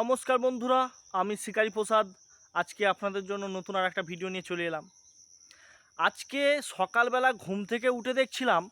নমস্কার বন্ধুরা, আমি শিকারি প্রসাদ। আজকে আপনাদের জন্য নতুন আর একটা ভিডিও নিয়ে চলে এলাম। আজকে সকালবেলা ঘুম থেকে উঠে দেখছিলাম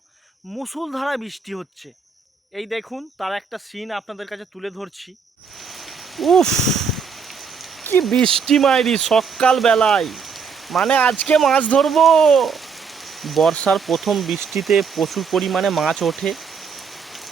মুসুলধারা বৃষ্টি হচ্ছে। এই দেখুন, তার একটা সিন আপনাদের কাছে তুলে ধরছি। উফ, কি বৃষ্টি মাইরি সকালবেলায়। মানে আজকে মাছ ধরবো। বর্ষার প্রথম বৃষ্টিতে প্রচুর পরিমাণে মাছ ওঠে।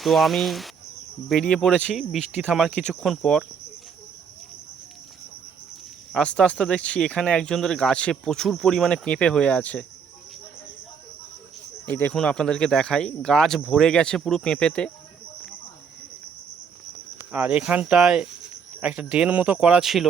তো আমি বেরিয়ে পড়েছি, বৃষ্টি থামার কিছুক্ষণ পর। আস্তে আস্তে দেখছি এখানে একজনের গাছে প্রচুর পরিমাণে পেঁপে হয়ে আছে। এই দেখুন আপনাদেরকে দেখাই, গাছ ভরে গেছে পুরো পেঁপেতে। আর এখানটায় একটা ড্রেন মতো করা ছিল,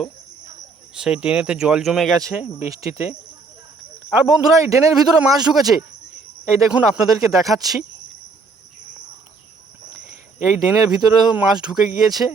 সেই ড্রেনেতে জল জমে গেছে বৃষ্টিতে। আর বন্ধুরা, এই ড্রেনের ভিতরে মাছ ঢুকেছে। এই দেখুন আপনাদেরকে দেখাচ্ছি। এই ড্রেনের ভিতরে মাছ ঢুকে গিয়েছে,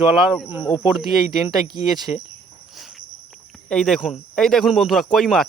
জলার ওপর দিয়ে এই ড্রেনটা গিয়েছে। এই দেখুন এই দেখুন বন্ধুরা কই মাছ?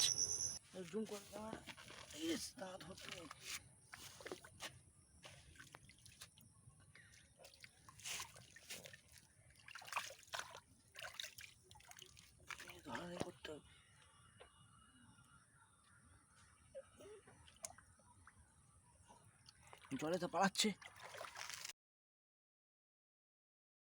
জলে তো পালাচ্ছে।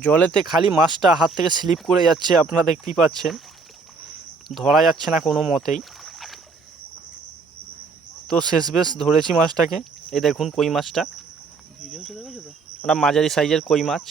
জলেতে খালি মাছটা হাত থেকে স্লিপ করে যাচ্ছে, আপনারা দেখতেই পাচ্ছেন। ধরা যাচ্ছে না কোনো মতেই। তো শেষ বেশ, ধরেছি মাছটাকে। এই দেখুন কই মাছটা। একটা মাঝারি সাইজের কই মাছ।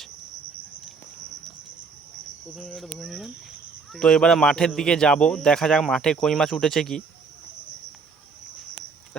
তো এবারে মাঠের দিকে যাব, দেখা যাক মাঠে কই মাছ উঠেছে কি।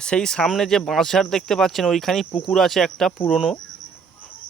সেই সামনে যে বাঁশঝাড় দেখতে পাচ্ছেন, ওইখানেই পুকুর আছে একটা পুরনো।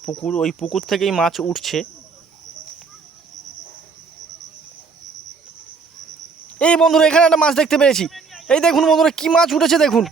পুকুর, ওই পুকুর থেকেই মাছ উঠছে। এই বন্ধুরা এখানে একটা মাছ দেখতে পেয়েছি। এই দেখুন বন্ধুরা কি মাছ উঠেছে দেখুন।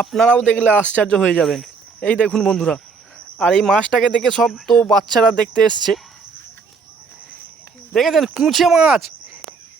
আপনারাও দেখলে আশ্চর্য হয়ে যাবেন। এই দেখুন বন্ধুরা আর এই মাছটাকে দেখে সব তো বাচ্চারা দেখতে এসছে। দেখেছেন? কুঁচে মাছ।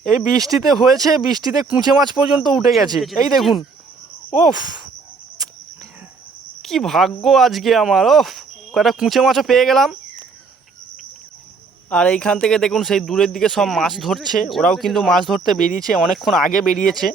এই বৃষ্টিতে হয়েছে বৃষ্টিতে কুঁচে মাছ পর্যন্ত উঠে গেছে। এই দেখুন। ওফ কি ভাগ্য আজকে আমার ওফ কয়টা কুঁচে মাছও পেয়ে গেলাম। আর এইখান থেকে দেখুন সেই দূরের দিকে সব মাছ ধরছে। ওরাও কিন্তু মাছ ধরতে বেরিয়েছে অনেকক্ষণ আগে বেরিয়েছে।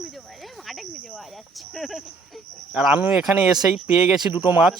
আর আমিও এখানে এসেই পেয়ে গেছি দুটো মাছ।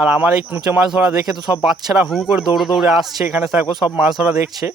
আর আমার এই কুঁচে মাছ ধরা দেখে তো সব বাচ্চারা হু করে দৌড়ে দৌড়ে আসছে। এখানে থাকো সব মাছ ধরা দেখছে।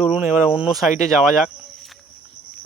চলুন, এবারে অন্য সাইডে যাওয়া যাক।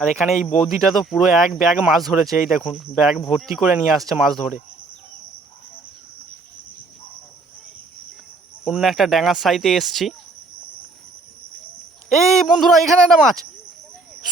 আর এখানে এই বৌদিটা তো পুরো এক ব্যাগ মাছ ধরেছে, এই দেখুন ব্যাগ ভর্তি করে নিয়ে আসছে মাছ ধরে। অন্য একটা ড্যাঙার সাইতে এসছি। এই বন্ধুরা, এখানে একটা মাছ,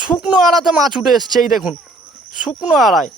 শুকনো আড়াতে মাছ উঠে এসছে, এই দেখুন, শুকনো আড়ায়।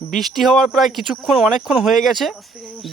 বৃষ্টি হওয়ার প্রায় কিছুক্ষণ, অনেকক্ষণ হয়ে গেছে,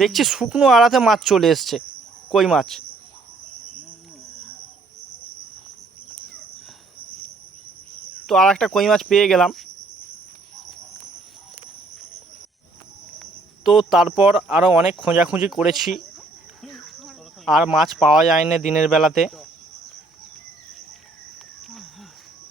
দেখছি শুকনো আড়াতে মাছ চলে এসছে, কই মাছ? তো আর একটা কই মাছ পেয়ে গেলাম। তো তারপর আরও অনেক খোঁজাখুঁজি করেছি। আর মাছ পাওয়া যায় না দিনের বেলাতে।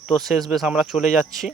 তো শেষ বেশ আমরা চলে যাচ্ছি।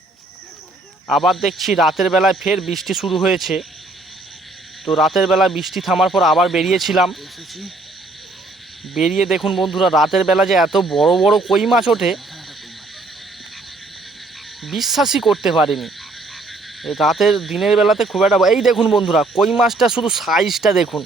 আবার দেখছি রাতের বেলায় ফের বৃষ্টি শুরু হয়েছে। তো রাতের বেলা বৃষ্টি থামার পর আবার বেরিয়েছিলাম। বেরিয়ে দেখুন বন্ধুরা, রাতের বেলা যে এত বড় বড় কই মাছ ওঠে বিশ্বাসই করতে পারিনি। রাতের দিনের বেলাতে খুব একটা এই দেখুন বন্ধুরা, কই মাছটা শুধু সাইজটা দেখুন।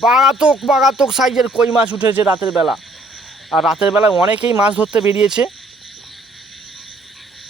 বাগাতক বাগাতক সাইজের কই মাছ উঠেছে রাতের বেলা। আর রাতের বেলায় অনেকেই মাছ ধরতে বেরিয়েছে।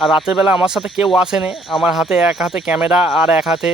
আর রাতের বেলা আমার সাথে কেউ আসেনি। আমার হাতে এক হাতে ক্যামেরা আর এক হাতে,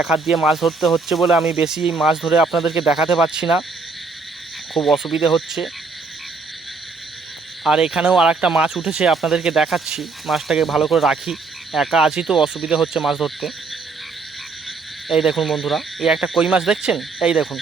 এক হাত দিয়ে মাছ ধরতে হচ্ছে বলে আমি বেশি মাছ ধরে আপনাদেরকে দেখাতে পারছি না। খুব অসুবিধে হচ্ছে। আর এখানেও আর একটা মাছ উঠেছে, আপনাদেরকে দেখাচ্ছি। মাছটাকে ভালো করে রাখি। একা আছি তো, অসুবিধা হচ্ছে মাছ ধরতে। এই দেখুন বন্ধুরা, এই একটা কই মাছ দেখছেন? এই দেখুন।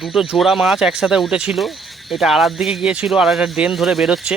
দুটো জোড়া মাছ একসাথে উঠেছিল। এটা আড়ার দিকে গিয়েছিল, আর একটা ড্রেন ধরে বেরোচ্ছে।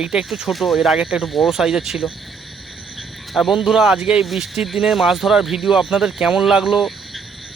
এইটা একটু ছোট, এর আগেরটা একটু বড় সাইজের ছিল। আর বন্ধুরা, আজকে এই বৃষ্টির দিনে মাছ ধরার ভিডিও আপনাদের কেমন লাগল,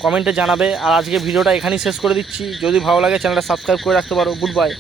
কমেন্টে জানাবে। আর আজকে ভিডিওটা এখানেই শেষ করে দিচ্ছি। যদি ভালো লাগে, চ্যানেলটা সাবস্ক্রাইব করে রাখতে পারো। Good bye.